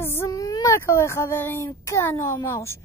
אז מה קורה חברים? כאן נועם הרוש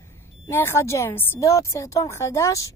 מלך הגיימס בעוד סרטון חדש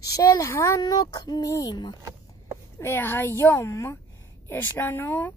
של הנוקמים. והיום יש לנו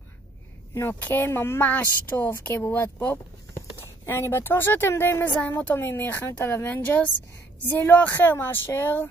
נוקם ממש טוב בובת פופ. ואני בטוח שאתם די מזהים אותו ממלחמת ה Avengers זה לא אחר מאשר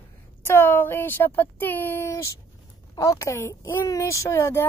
תור איש הפטיש. אוקיי, אם מישהו יודע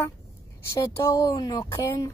שתור הוא נוקם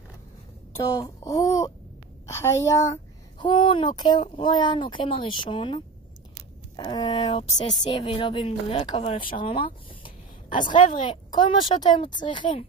טוב, הוא היה, הוא נוקם, הוא היה הנוקם הראשון, אה, אובססיבי, לא במדויק, אבל אפשר לומר. אז חבר'ה, כל מה שאתם צריכים,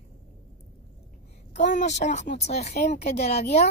כל מה שאנחנו צריכים כדי להגיע,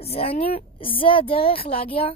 זה, אני, זה הדרך להגיע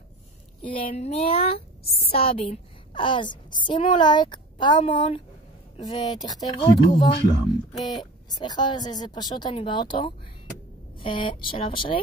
למאה סאבים. אז שימו לייק, פעמון, ותכתבו תגובה. וסליחה על זה, זה פשוט אני באוטו. של אבא שלי,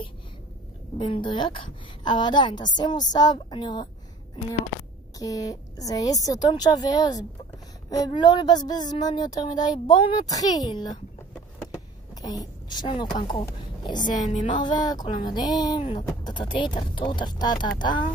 במדויק, אבל עדיין, תשימו סאב, אני, אני, כי זה יהיה סרטון שווה, אז, ולא לבזבז זמן יותר מדי, בואו נתחיל. אוקיי, יש לנו כאן קור, זה ממרווה, כולם יודעים, טטטי, טטטו, טטטה, טטטה.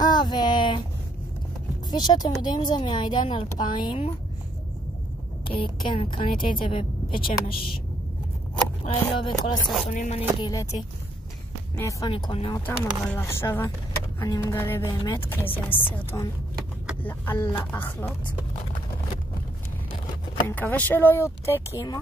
אה, וכפי שאתם יודעים זה מהעידן 2000, כי כן, קניתי את זה בבית שמש. אולי לא בכל הסרטונים אני גיליתי מאיפה אני קונה אותם, אבל עכשיו אני מגלה באמת, כי זה סרטון על האחלות. אני מקווה שלא יהיו טקים.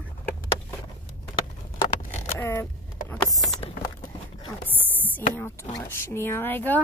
נוציא אותו שנייה רגע.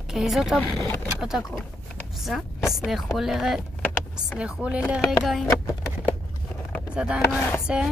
אוקיי, זאת הקופסה. סלחו לי לרגע אם... זה עדיין לא יוצא.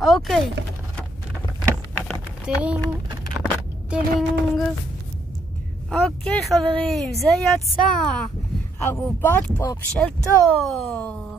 אוקיי. טילינג, טילינג. אוקיי חברים, זה יצא. הבובת פופ של תור.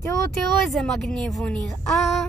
תראו, תראו איזה מגניב הוא נראה.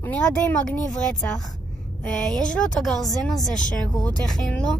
הוא נראה די מגניב רצח. ויש לו את הגרזן הזה שגרוט הכין לו.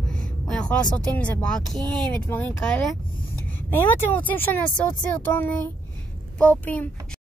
הוא יכול לעשות עם זה ברקים ודברים כאלה. ואם אתם רוצים שאני אעשה עוד סרטון פופים